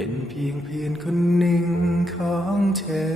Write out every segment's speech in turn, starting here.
เป็นเพียงเพื่อนคนหนึ่งของเธอ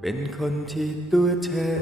เป็นคนที่ตัวเธอ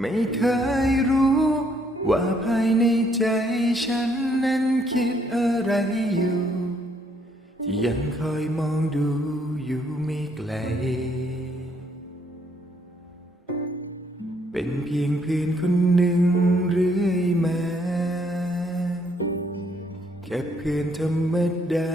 ไม่เคยรู้ ว่าภายในใจฉันนั้นคิดอะไรอยู่ ที่ยังคอยมองดูอยู่ไม่ไกล เป็นเพียงเพื่อนคนหนึ่ง ค่เพื่อนธรรมดา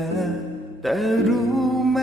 แต่รู้ไหม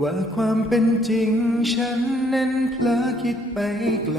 ว่าความเป็นจริงฉันนั้นเพลอคิดไปไกล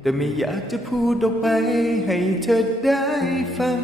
แต่ไม่อยากจะพูดออกไปให้เธอได้ฟัง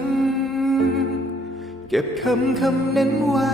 เก็บคำคำนั้นไว้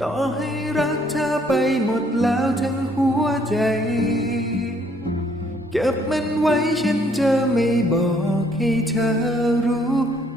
ต่อให้รักเธอไปหมดแล้วทั้งหัวใจเก็บมันไว้ฉันจะไม่บอกให้เธอรู้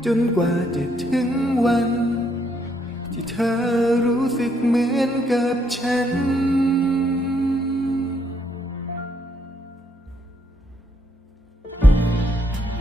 จนกว่าจะถึงวัน ที่เธอรู้สึกเหมือนกับฉัน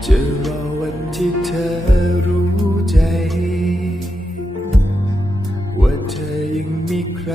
จะรอวันที่เธอรู้ใจ ว่าเธอยังมีใคร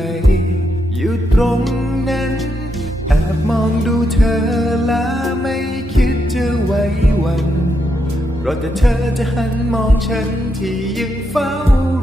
อยู่ตรงนั้นแอบมองดูเธอแล้วไม่ รอแต่เธอจะหันมองฉันที่ยังเฝ้า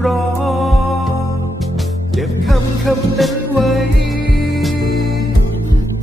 รอเก็บคำคำนั้นไว้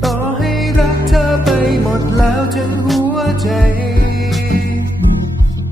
ต่อให้รักเธอไปหมดแล้วทั้งหัวใจ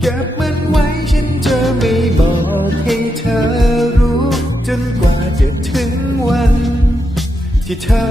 เก็บมันไว้ฉันจะไม่บอกให้เธอรู้ จนกว่าจะถึงวัน ที่เธอ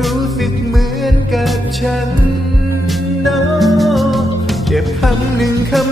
รู้สึกเหมือนกับฉันเนาะเก็บคำหนึ่งคำ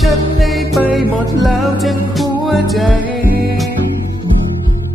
ฉันได้ไปหมดแล้วทั้งหัวใจ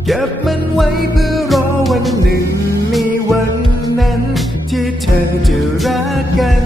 เก็บมันไว้เพื่อรอวันหนึ่ง มีวันนั้น ที่เธอจะรักกัน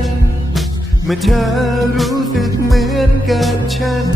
เมื่อเธอรู้สึกเหมือนกับฉัน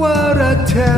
ว่ารักเธอ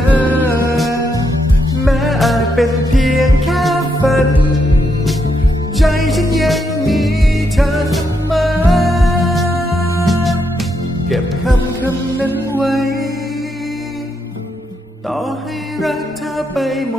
แม้อาจเป็นเพียงแค่ฝัน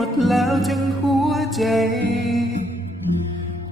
ดแล้วทั้งหัวใจ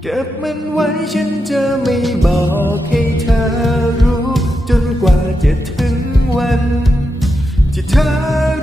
เก็บมันไว้ฉันจะไม่บอกให้เธอรู้ จนกว่าจะถึงวัน ที่เธอ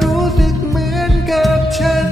รู้สึกเหมือนกับฉัน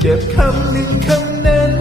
เก็บคำหนึ่งคำนั้น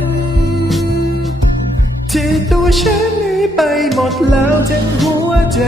ที่ตัวฉันให้ไปหมดแล้วทั้งหัวใจ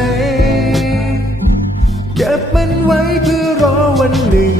เก็บมันไว้เพื่อรอวันหนึ่ง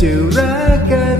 จะรักกัน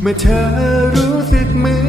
เมื่อเธอรู้สึกมือ